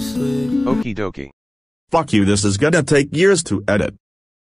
sleep. Okie dokie. Fuck you, this is gonna take years to edit.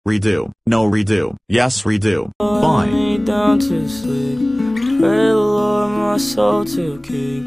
Redo. No redo. Yes, redo. Lay Fine. me down to sleep. Pray the Lord my soul to keep.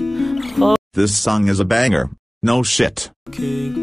Hope, This song is a banger. No shit. keep.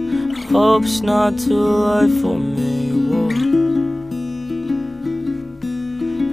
Hope's not too late for me. Whoa.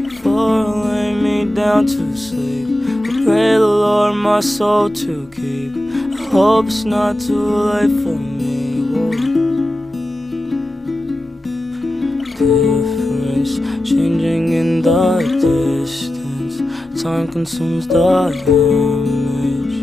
Before lay me down to sleep. Pray the Lord my soul to keep. Hope's not too late for me. Difference changing in the distance. Time consumes the image.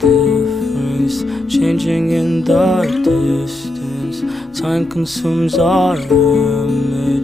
Difference changing in the distance. Time consumes our image.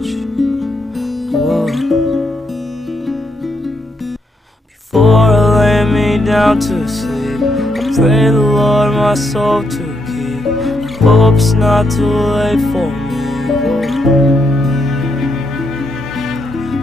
Before I lay me down to sleep, I pray the Lord my soul to keep. Hope's not too late for me.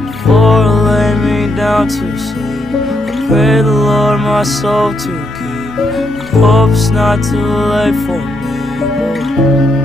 Before I lay me down to sleep, I pray the Lord my soul to keep. Hope's not too late for me.